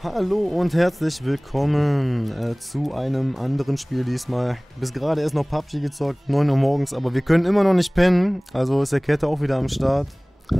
Hallo und herzlich willkommen äh, zu einem anderen Spiel diesmal. Bis gerade erst noch PUBG gezockt, 9 Uhr morgens, aber wir können immer noch nicht pennen. Also ist der Kette auch wieder am Start.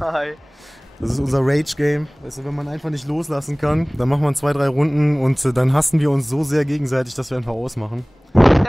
Hi. Das ist unser Rage-Game. Weißt du, wenn man einfach nicht loslassen kann, dann macht man zwei, drei Runden und äh, dann hassen wir uns so sehr gegenseitig, dass wir einfach ausmachen.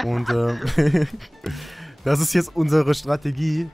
Und äh, das ist jetzt unsere Strategie.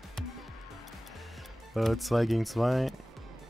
Äh, zwei gegen zwei.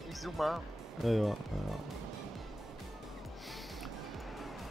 Ich such mal. Ja, ja, ja.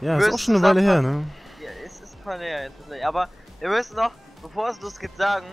Ja, ist auch schon eine Weile her, ne? Ja, es ist mal her, tatsächlich. Aber wir müssen noch, bevor es losgeht, sagen,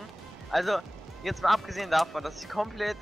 also jetzt mal abgesehen davon, dass ich komplett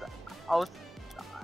aus,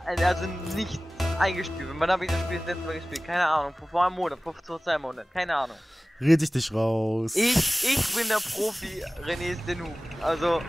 also nicht eingespielt bin. Wann habe ich das Spiel das letzte Mal gespielt? Keine Ahnung. Vor, vor einem Monat, vor, vor zwei Monaten, keine Ahnung. Red ich dich raus. Ich, ich bin der Profi, René ist der Noob. Also.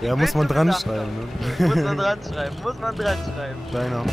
Ja, muss man dran schreiben, ne? Muss man dran schreiben, muss man dran schreiben. Kleiner.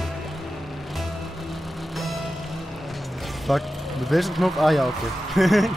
Fuck. Mit welchem Knopf? Ah ja, okay.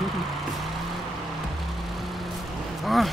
ah,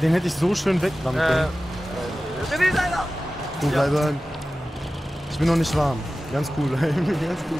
den hätte ich so schön wegrammen Äh, können. Einer! Du ja. bleib an. Ich bin noch nicht warm. Ganz cool. Ganz cool.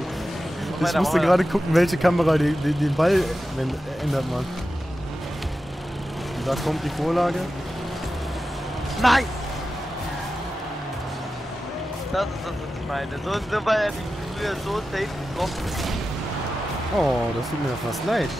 Ich weiter, musste gerade gucken, welche Kamera den, den, den Ball ändert man. Und da kommt die Vorlage. Nein! Das ist das, was ich meine. So, so war er nicht früher so safe getroffen. Oh, das tut mir ja fast leid.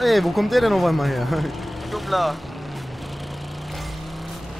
Ey, wo kommt der denn auf einmal her? Dummler.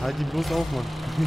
halt die bloß auf, Mann.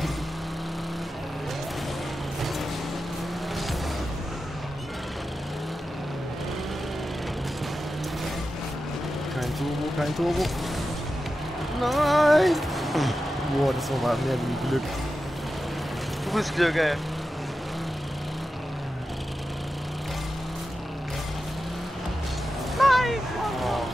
Kein Turbo, kein Turbo. Nein! Boah, das war mal mehr wie Glück. Du bist Glück, ey.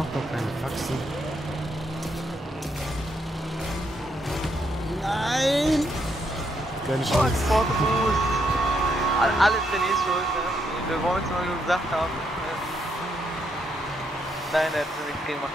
Mach doch keine Faxen. Nein! Keine Oh, Chance. All- Alles Renés Schuld, ne? Wir wollen es mal nur gesagt haben. Ne? Nein, er hat es nicht gemacht.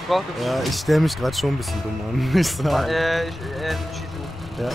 Ich brauchte Ja, ich stelle mich gerade schon ein bisschen dumm an, muss ich sagen. äh, ich, äh, Shizu. Ja.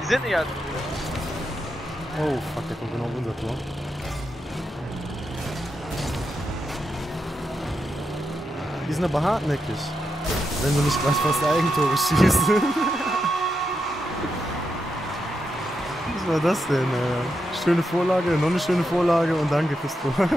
Die sind nicht alt. Oh, fuck, der kommt genau auf unser Tor. Die sind aber hartnäckig. Wenn du nicht gleich fast Eigentore schießt. Was war das denn? Äh, schöne Vorlage, noch eine schöne Vorlage und danke fürs Tor. Ja.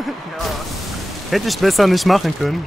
Hätte ich besser nicht machen können.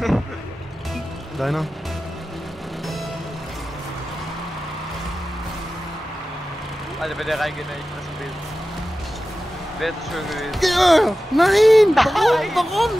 Deiner? Alter, wenn der reingeht, ne, ich fresse gewesen. Wäre es schön gewesen. Ja, nein! Warum? Warum?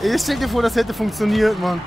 Ey, stell dir vor, das hätte funktioniert, Mann.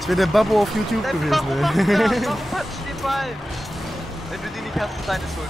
Ich wäre der Babbo auf YouTube Dann gewesen, warum ey. Warum patsch den Ball? Wenn du die nicht hast, ist deine Schuld.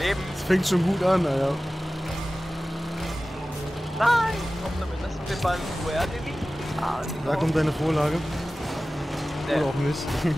Eben. Das fängt schon gut an, Alter. Nein! Komm damit, lass uns den Ball in Ruhe. Er hat den Da kommt deine Vorlage. der. Oder auch nicht.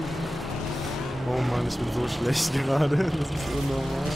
Oh Mann, ich bin so schlecht gerade. Das ist unnormal.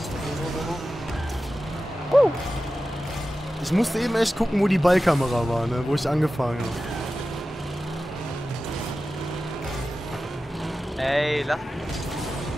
Ich musste eben echt gucken, wo die Ballkamera war, ne? Wo ich angefangen habe. Ey, lass.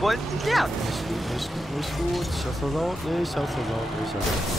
Wollen sie nicht lernen? Nicht gut, nicht gut, nicht gut. Ich hab's versaut, ich hab's versaut, ich hab's versaut.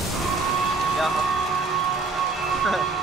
Ja.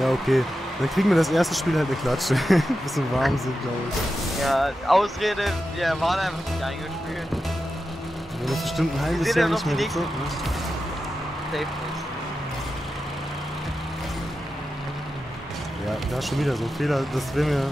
Ja, okay. Dann kriegen wir das erste Spiel halt eine Klatsche. Bisschen warm sind, glaube ich. Ja, Ausrede, wir waren einfach nicht eingespielt. Haben das bestimmt ein halbes Jahr ja nicht mehr gezockt, ne? Safe nicht. Ja, da ist schon wieder so ein Fehler. Das wäre mir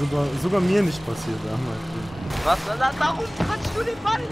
sogar, sogar mir nicht passiert damals. Was? Warum touchst du den Ball?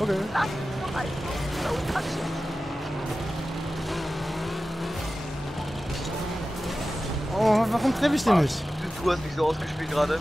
Okay. Lass es doch einfach. Warum touchst du Oh, warum treffe ich den nicht? Du, hast mich so ausgespielt gerade.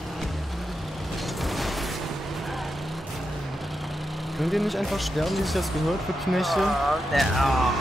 Könnt ihr nicht einfach sterben, wie sich das gehört für Knechte? Ah, ne, ah.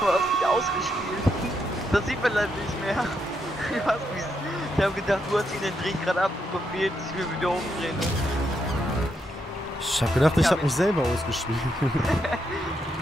Du hast mich ausgespielt. Das sieht man leider nicht mehr. Du hast mich. Ich hab gedacht, du hast ihn den Dreh gerade abgefehlt. Ich will wieder umdrehen. Ich hab gedacht, ich Ja, hab mich selber ausgespielt.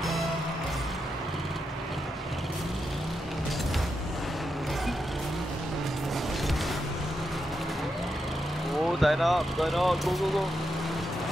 deiner, deiner, go, go, go.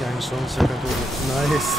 Keine Chance, ich hab kein Tor. Nice.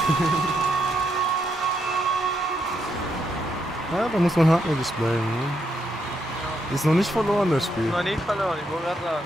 ja, da muss man hartnäckig bleiben. Ne? Ist noch nicht verloren, das Spiel. Noch nicht verloren, ich wollte gerade sagen.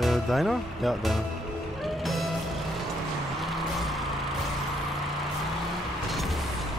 Äh, deiner? Ja, deiner.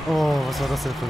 Oh, was war das denn für...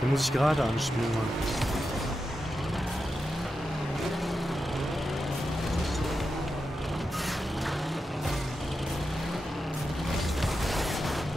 Den muss ich gerade anspielen, Mann.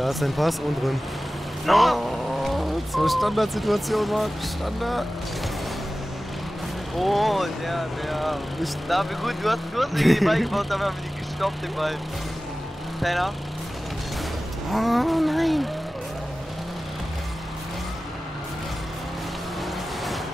Da ist ein Pass und drin. Oh, so Standardsituation, Mann. Standard. Oh, der, der. Ich- Da, wie gut, du hast, du hast den Ball gebaut, da haben wir die gestoppt, den Ball. Kleiner. Oh nein.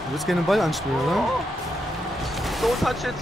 Du willst gerne den Ball anspielen, oder? Oh. Don't touch it.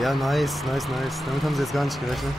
Ja, nice, nice, nice. Damit haben sie jetzt gar nicht gerechnet.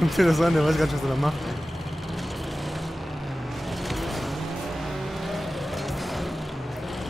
Guck dir das an, der weiß gar nicht, was er da macht.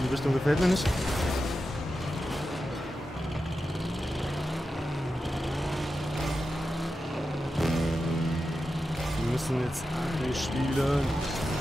Die Richtung gefällt mir nicht. Wir müssen jetzt spielen.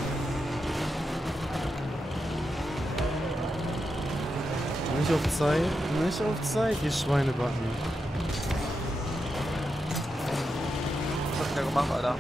Nicht auf Zeit, nicht auf Zeit, ihr Schweinebacken. Was hast du da gemacht, Alter?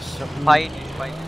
Ich hab Peinlich, peinlich.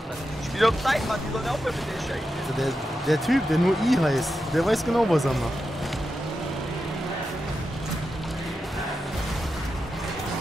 Spiel auf Zeit, Mann, die sollen aufhören mit der Scheiße. Also Der, der Typ, der nur I heißt, der weiß genau, was er macht.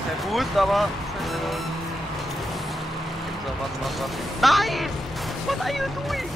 Der Boost, aber. So, warte, warte, warte. Nein! What are you doing?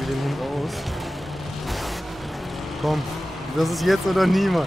Spiel den Hund aus. Komm, das ist jetzt oder nie, Mann.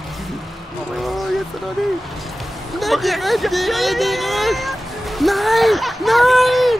Oh mein Gott. Oh, jetzt oder nie. Nein, die rennt, die rennt, die rennt. Nein, nein.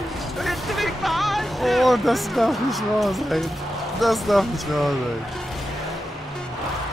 Oh, das darf nicht wahr sein. Das darf nicht wahr sein.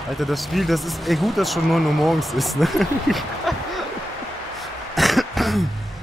Alter, das Spiel, das ist, ey gut, dass schon 9 Uhr morgens ist, ne?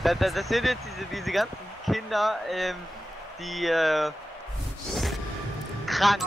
Das, das, das sind jetzt diese, diese ganzen Kinder, ähm, die, äh, krank.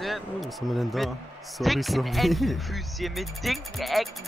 Ne? Oh, was haben wir denn Mit da? Sorry, dicken sorry. Entenfüßchen, mit dicken Ecken,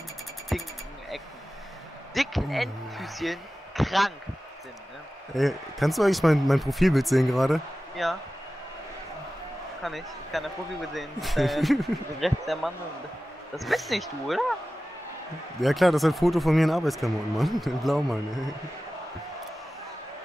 dicken Ecken, dicken Entenfüßchen krank sind, ne? Ey, kannst du eigentlich mein, mein Profilbild sehen gerade? Ja. Kann ich. Ich kann ein Profil sehen. Äh, rechts der Mann und. Das bist nicht du, oder? Ja klar, das ist ein Foto von mir in Arbeitsklamotten, Mann. In Blau, Mann. Ey.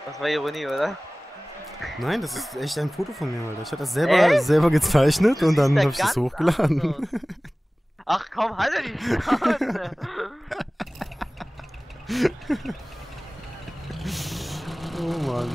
Das war Ironie, oder? Nein, das ist echt ein Foto von mir, Alter. Ich habe das selber, Echt? selber gezeichnet und dann habe ich das hochgeladen. anders. Ach komm, halt doch die Schnauze. Oh Mann.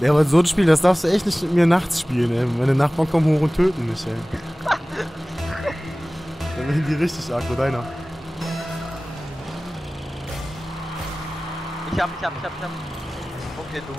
Ja, aber so ein Spiel, das darfst du echt nicht mit mir nachts spielen, ey. Meine Nachbarn kommen hoch und töten mich, ey. Dann werden die richtig aggro, deiner. Ich hab, ich hab, ich hab, ich hab. Okay, du.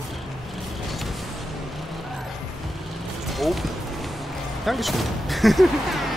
Oh. Dankeschön.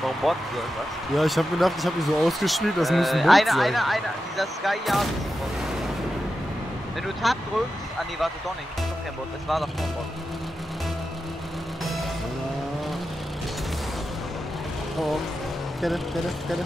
Warum Bot oder was? Ja, ich habe gedacht, ich habe die so ausgespielt, das muss ein äh, Bot einer, sein. einer, einer. Dieser Sky Yard ist ein Bot. Wenn du Tab drückst. Ah nee, warte doch nicht. Das ist doch kein Bot. Das war doch kein Bot. Oh, Kette, Kette, Kette.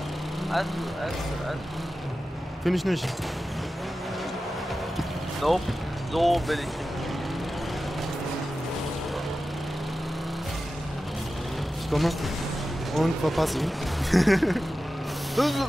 Alles gut, alles gut, alles gut. Finde ich nicht. Nope. So will ich nicht. Ich komme und verpasse ihn. Scheiße.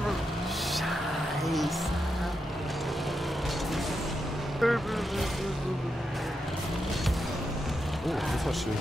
Oh, das war schön.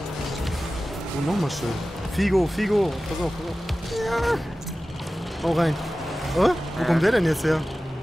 Oh, nochmal schön. Figo, Figo. Pass auf, pass auf. Ja. Hau rein. Äh? Wo Ja. kommt der denn jetzt her?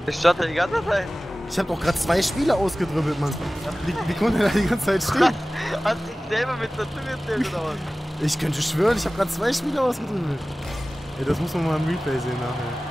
Ich stotter die ganze Zeit. Ich habe doch gerade zwei Spiele ausgedribbelt, Mann. Wie, wie konnte er da die ganze Zeit stehen? Hast dich selber mit der Zunge erzählt oder was? Ich könnte schwören, ich habe gerade zwei Spiele ausgedribbelt. Ey, das muss man mal im Replay sehen nachher.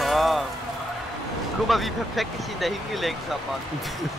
Oha. Guck mal, wie perfekt ich ihn da hingelenkt hab, Mann.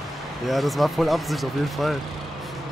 Ja, das war voll Absicht auf jeden Fall.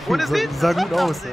Ohne sah, Witz, sah das gut aus. Ja.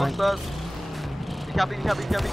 Nein. Mach das. Ich hab ihn, ich hab ihn, ich hab ihn.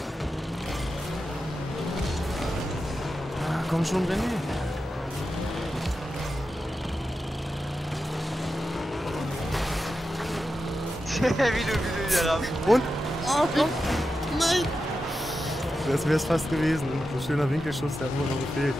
Ah, komm schon, René. wie du, wie du wieder rammst. Und? Oh, komm. Nein. Das wäre es fast gewesen. So ein schöner Winkelschuss, der hat nur noch gefehlt.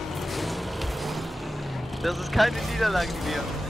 Das ist keine Niederlage, die wir haben.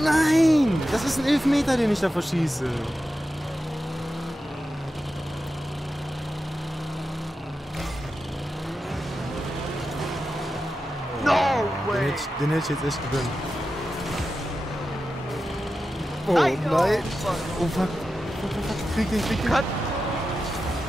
Nein! Das ist ein Elfmeter, den ich da verschieße. No Den way! hätte, ich, den hätte ich jetzt echt gegönnt. Oh Nein, nein! oh, fuck. Oh fuck! Fuck. Krieg den, krieg den! Cut.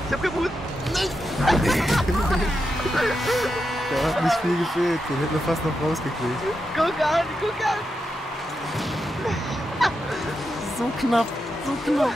Ich hab gewusst. Da hat nicht viel gefehlt. Den hätten wir fast noch rausgekriegt. Guck an, guck an. So knapp! So knapp!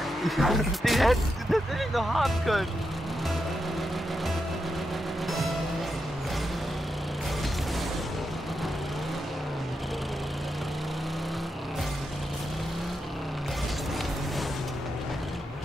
Den hättest du tatsächlich noch haben können.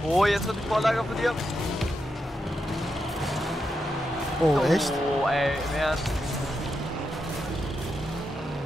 Oh, jetzt wird die Vorlage von dir. Oh, echt? Oh, ey, im Ernst.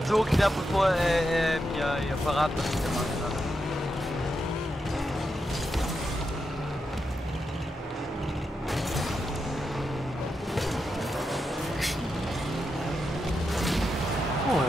So knapp bevor äh, äh, mir ihr verraten, was ich gemacht habe. Oh.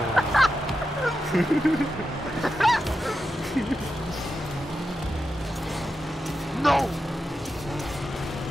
No!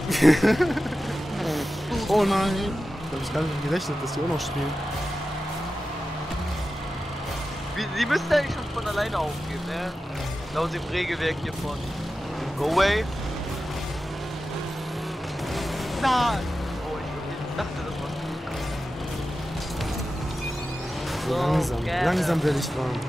Oh nein! Da hab ich gar nicht gerechnet, dass die auch noch spielen. Die müssten eigentlich schon von alleine aufgeben, ne? Laut dem Regelwerk hier von Go Away. Nein! Oh, ich, dachte, das war's. So So, langsam. gerne. Langsam werde ich warm.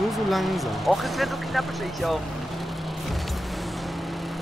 Nur so langsam. Och, es wäre so knapp, ich auch.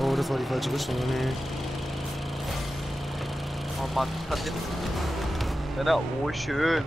Oh, das war die falsche Richtung. Nee. Oh Mann, hat jetzt. Ja, na, oh, schön.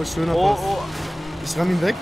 Oh, schöner Oh, Pass. oh, Ich ramm ihn weg.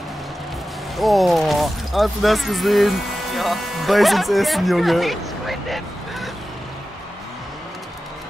Oh, hast du das gesehen? ja. Beiß ins Essen, Junge.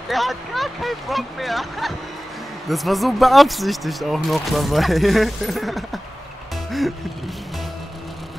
Er hat gar keinen Bock mehr. Das war so beabsichtigt auch noch dabei.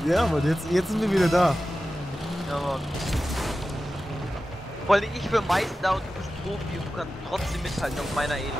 ja, aber jetzt, jetzt sind wir wieder da. Ja, Mann. Vor allem ich bin Meister und du bist Profi und du kannst trotzdem mithalten auf meiner Ebene.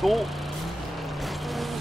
So.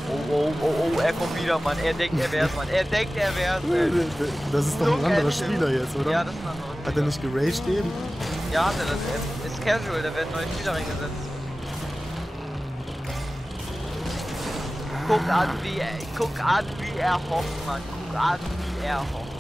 Oh, oh, oh, oh, er kommt wieder, Mann. Er denkt, er wär's, Mann. Er denkt, er wär's, ey. Das ist doch So ein anderer. Spieler jetzt, oder? Ja, das ist ein anderer. Hat er nicht geraged eben? Ja, hat er das. Er ist casual, da werden neue Spieler reingesetzt. Guck an, wie er, guck an, wie er hofft, Mann. Guck an, wie er hofft.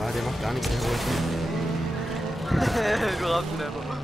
Ah, der macht gar nichts mehr heute. du rammst ihn einfach.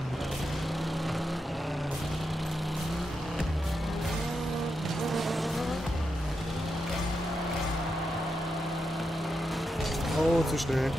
Oh, zu schnell.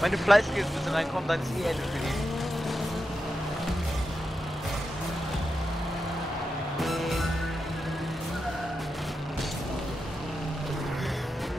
Meine Fleißskills müssen reinkommen, dann ist eh Ende für die.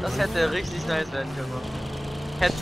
Das hätte richtig nice werden können. Hätte.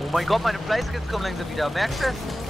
Oh mein Gott, meine Fleißskills kommen langsam wieder. Merkst du es?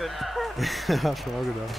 Können. ja, schon auch gedacht.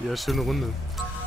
Ja, schöne Runde.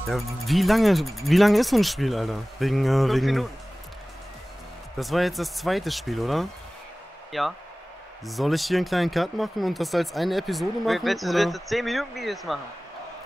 Ja, wie lange, wie lange ist so ein Spiel, Alter? Wegen, äh, wegen. Minuten. Das war jetzt das zweite Spiel, oder? Ja. Soll ich hier einen kleinen Cut machen und das als eine Episode machen? Willst du, oder? willst du 10 Minuten Videos machen?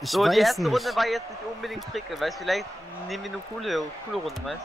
Ich so, weiß die erste nicht. Runde war jetzt nicht unbedingt prickelnd, weißt vielleicht nehmen wir nur coole, coole Runden, weißt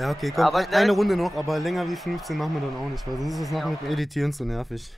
Ja, okay, komm, Aber eine Runde noch, aber länger wie 15 machen wir dann auch nicht, weil sonst ist es nachher Ja. mit dem Editieren zu nervig.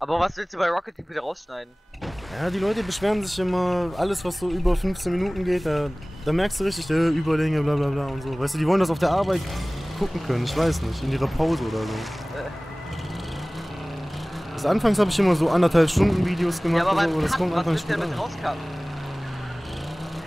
Aber was willst du bei Rocket League wieder rausschneiden? Ja, die Leute beschweren sich immer, alles was so über 15 Minuten geht, da, da merkst du richtig, äh, Überlänge, bla bla bla und so. Weißt du, die wollen das auf der Arbeit gucken können, ich weiß nicht, in ihrer Pause oder so. Äh. Das anfangs habe ich immer so anderthalb Stunden Videos gemacht ja, aber oder so, aber das kommt was einfach willst du nicht damit gut an. rauscutten?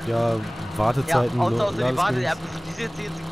Ja, Ja, Wartezeiten, außer, bla- außer die alles Warte, ja, bis diese 10 Sekunden.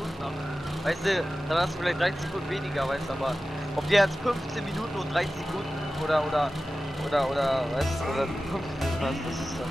Weißt du, dann hast du vielleicht 30 Sekunden weniger, weißt du, aber ob dir jetzt 15 Minuten und 30 Sekunden oder, oder, oder, oder, weißt du, oder 15 Minuten hast, das ist dann.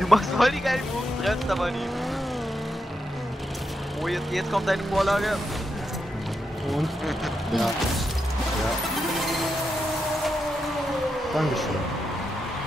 Du machst voll die geilen Moves, treffst aber nie. Oh, jetzt, jetzt kommt deine Vorlage. Und? Ja. Ja. Dankeschön.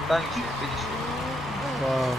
Dankeschön, bitteschön. Was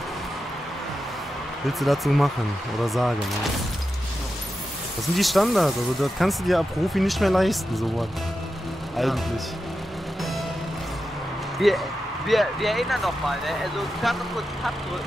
willst du dazu machen oder sagen? Ne? Das sind die Standards, also das kannst du dir als Profi nicht mehr leisten, sowas. Eigentlich. Wir, wir, wir erinnern noch mal, ne? Also du kannst kurz Tab drücken.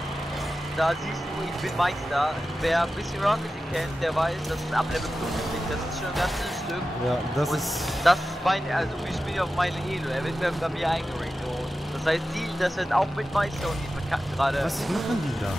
Da siehst du, ich bin Meister. Wer ein bisschen Rocket League kennt, der weiß, das ist ab Level 50. Das ist schon ein ganzes Stück. Ja, das Und ist. das ist meine, also ich bin ja auf meine Elo, er wird mir bei mir eingerankt. Das heißt, die, das wird auch mit Meister und die verkacken gerade. Was machen die da?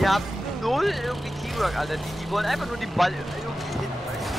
Die haben null irgendwie Teamwork, Alter. Die, die wollen einfach nur den Ball irgendwie hin, weißt du?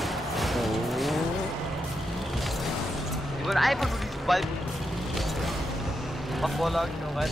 Die wollen einfach nur diesen Ball. Mach Vorlagen, genau rein.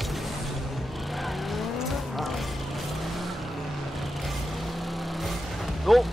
So.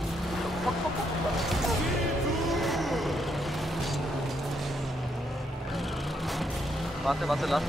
Warte, warte, lass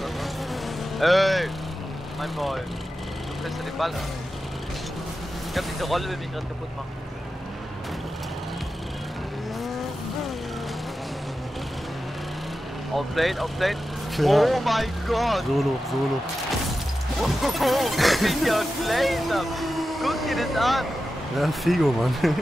das. Ey! Mein Boy. Du kriegst ja den Ball an. Ich glaube, diese Rolle will mich gerade kaputt machen. Outplayed, outplayed. Oh mein Gott! Solo, Solo. Oh, ich bin ja ein Laser! Guck dir das an! Ja, Figo, Mann.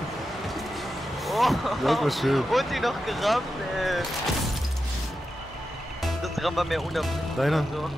Oh, Das war schön. Und die noch gerammt, ey. Das Ramm war mehr unabhängig. Deiner? So.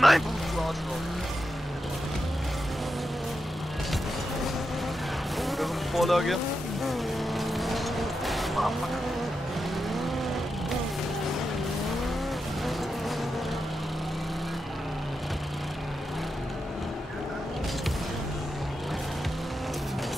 Mein Fuß, du Arschloch! Eine Vorlage.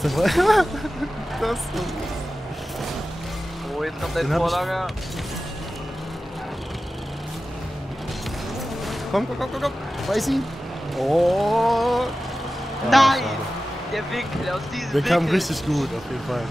Das das Oh, jetzt kommt Den deine hab ich- Vorlage. Komm, komm, komm, komm, komm. Weiß ihn. Oh. Nein! Der Winkel aus diesem Der Winkel. kam richtig gut, auf jeden Fall.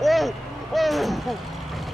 Oh! Oh!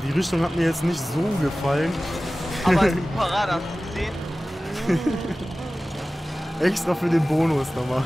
Die Richtung hat mir jetzt nicht so gefallen. Aber die Parade hast du gesehen? Extra für den Bonus nochmal.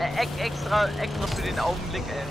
Äh, ex- extra, extra für den Augenblick, ey.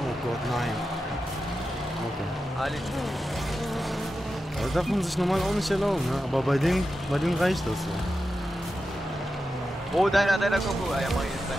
Oh Gott, nein. Okay. Ali. Das darf man sich normal auch nicht erlauben, ne? Aber bei denen, bei denen reicht das so. Oh, deiner, deiner Kombo. Ah, ja, mach ich jetzt gleich.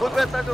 Rückwärts, also.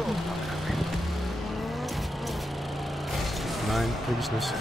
Nein, krieg ich nicht.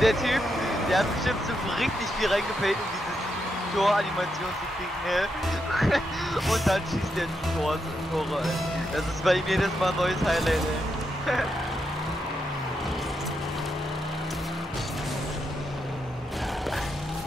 Der Typ, der hat bestimmt so richtig viel reingepayt, um dieses Tor-Animation zu kriegen, ne? Und dann schießt der Tor Tore, ey. Das ist bei ihm jedes Mal ein neues Highlight, ey.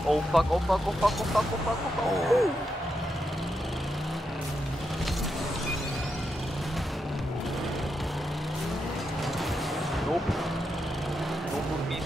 Oh fuck, oh fuck, oh fuck, oh fuck, oh fuck, oh fuck. Oh. Nope. Nope be.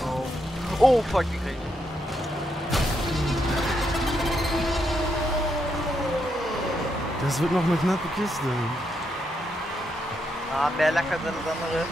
Oh. Oh, fuck, Das wird noch eine knappe Kiste. Ah, mehr Lack als alles andere.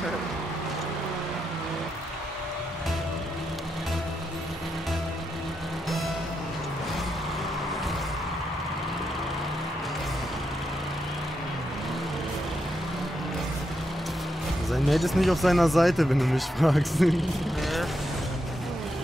Sein Mate ist nicht auf seiner Seite, wenn du mich fragst. Nee.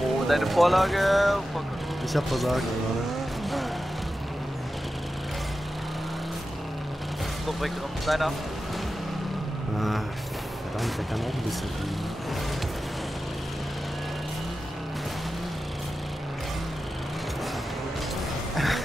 Oh, deine Vorlage. Fuck. Ich hab versagt gerade. So weggenommen. Leider. Ah, verdammt, der kann auch ein bisschen fliegen.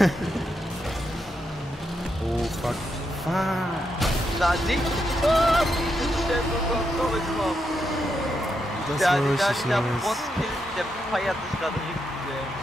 oh fuck. Fuck. Na, nicht. Ah, Stellen bekommen. Sorry, Mann. Das Der, war der, der, richtig der nice. Frostkill, der feiert sich gerade richtig, ey.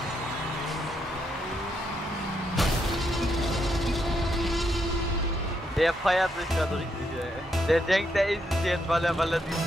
Der feiert sich gerade richtig, ey. Der denkt, der ist es jetzt, weil er, weil er diesen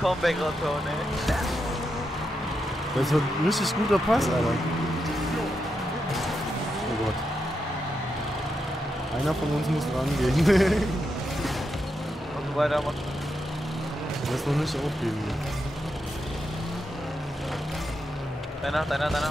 Comeback raushauen, ey. Das wird ein richtig guter Pass, Alter. Oh Gott. Einer von uns muss rangehen. Und so weiter machen. Das noch nicht aufgeben. Deiner, deiner, deiner.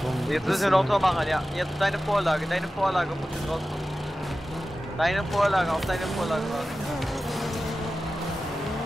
Komm, Jetzt müssen wir noch Tor machen, ja. Jetzt deine Vorlage, deine Vorlage muss jetzt rauskommen. Deine Vorlage, auf deine Vorlage warten.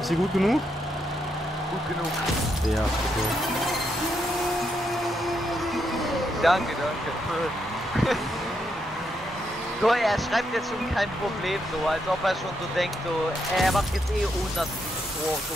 Ist hier gut genug? Gut genug. Ja, okay. Danke, danke. so, er schreibt jetzt schon kein Problem so, als ob er schon so denkt, so, er macht jetzt eh ohne das Tor so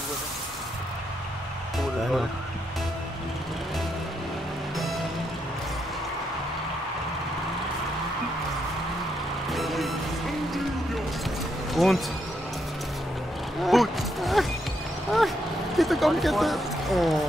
wurde. Und? Gut. Kette, komm, Kette! Oh.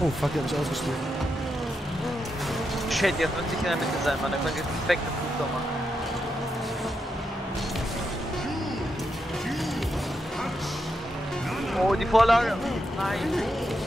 Oh, fuck, die hab ich ausgespielt. Shit, jetzt wird sich in der Mitte sein, Mann. Dann können wir perfekte Fußball machen. Oh, die Vorlage. Nein.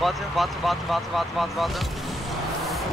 Warte, warte, warte, warte, warte, warte, warte.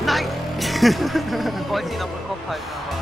Nein! ich wollte ihn auf den Kopf halten, aber.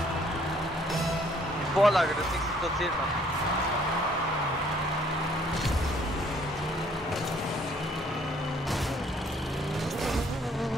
Die Vorlage, das nächste Tor zählt noch.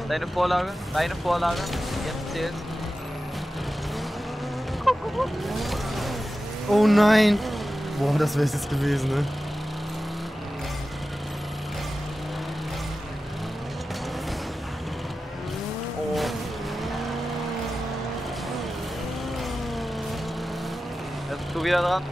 Deine Vorlage, deine Vorlage. Jetzt zählt. Oh nein! Boah, das wär's jetzt gewesen, ne? Du wieder dran.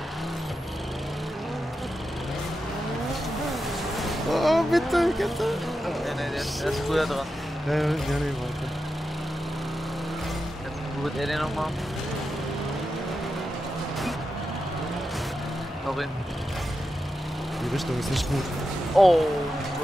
Oh, bitte, Kette! Nee, nee, der ist, der ist früher dran. Ja, ja, ja, nee, warte. Jetzt berührt er den nochmal. Sorry. Die Richtung ist nicht gut. Oh.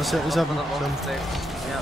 Ich, ich hab ihn. Ich Ja,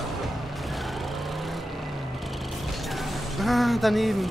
hab, ah, daneben.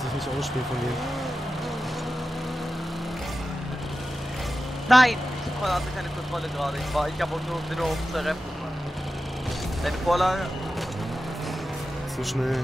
Muss ich nicht ausspielen von dem. Nein! Ich hatte keine Kontrolle gerade. Ich war, ich habe auch nur, bin nur auf CRF gefahren. Deine Vorlage? So schnell.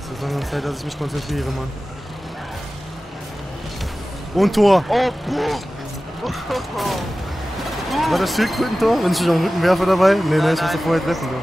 Es ist langsam Zeit, dass ich mich konzentriere, Mann. Und Tor! Oh, puh. War das Schildkrötentor? Wenn ich mich auf den Rücken werfe dabei? Nee, nee, Nein, ich musste nein. vorher treffen. So.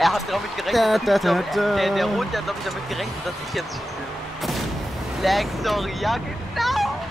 Er hat damit gerechnet, Da, dass da, da, da. der, der Hund hat glaube ich damit gerechnet, dass ich jetzt schieße. Lag, sorry, ja genau.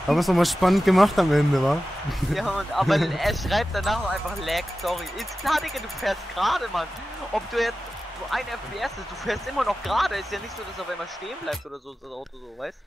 Aber es nochmal spannend gemacht am Ende, wa? Ja, und, aber er schreibt danach noch einfach Lag, sorry. Ist klar, Digga, du fährst gerade, Mann. Ob du jetzt so ein FPS ist, du fährst immer noch gerade. Ist ja nicht so, dass er auf einmal stehen bleibt oder so, das Auto so, weißt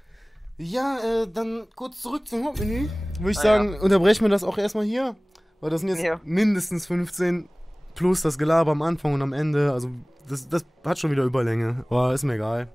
Ja, äh, dann kurz zurück zum Hauptmenü. Würde ich Ah, sagen, unterbrechen wir das auch erstmal hier. Weil das sind jetzt Ja. mindestens 15 plus das Gelaber am Anfang und am Ende. Also, das, das hat schon wieder Überlänge. Aber ist mir egal.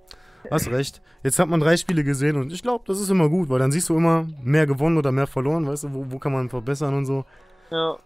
hast recht. Jetzt hat man drei Spiele gesehen und ich glaube, das ist immer gut, weil dann siehst du immer mehr gewonnen oder mehr verloren, weißt du, wo, wo kann man verbessern und so. Ja.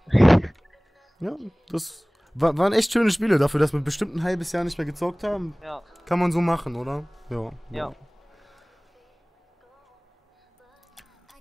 Ja, das war, waren echt schöne Spiele dafür, dass wir bestimmt ein halbes Jahr nicht mehr gezockt haben. Ja. Kann man so machen, oder? Ja. Ja.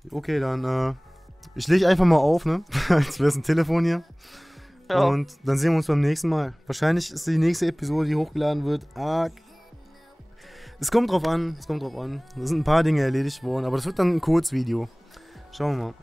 Okay, dann, äh, ich lege einfach mal auf, ne? Als wäre es ein Telefon hier. ja. Und dann sehen wir uns beim nächsten Mal. Wahrscheinlich ist die nächste Episode, die hochgeladen wird, arg. Es kommt drauf an, es kommt drauf an. Da sind ein paar Dinge erledigt worden, aber das wird dann ein Kurzvideo. Schauen wir mal.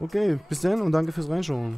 Okay, bis dann und danke fürs Reinschauen.